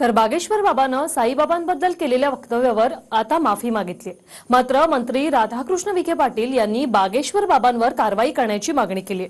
तर बागेश्वर बाबानं साईबाबांबद्दल केलेल्या वक्तव्यावर आता माफी मागितली. मात्र मंत्री राधाकृष्ण विखे पाटील यांनी बागेश्वर बाबांवर कारवाई करण्याची मागणी केली.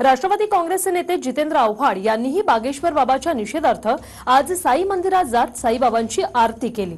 राष्ट्रवादी काँग्रेसचे नेते जितेंद्र आव्हाड यांनीही बागेश्वर बाबाच्या निषेधार्थ आज साई मंदिरात जात साईबाबांची आरती केली.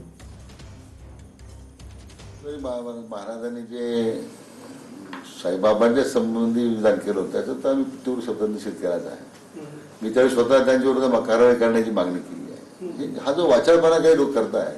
महाराजांनी जे साईबाबांच्या संबंधी विधान केलं होतं त्याचा तर आम्ही तीव्र शब्दात निषेध केलाच आहे. मी त्यावेळी स्वतः त्यांच्या कारवाई करण्याची मागणी केली. हा जो वाचाळपणा काही लोक करताय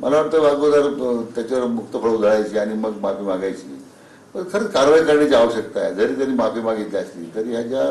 मला वाटतं अगोदर त्याच्यावर मुक्त फळ उधळायची आणि मग माफी मागायची. पण खरंच कारवाई करण्याची आवश्यकता आहे. जरी त्यांनी माफी मागितली असली तरी ह्या ज्या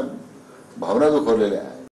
भावना दुखवलेल्या आहेत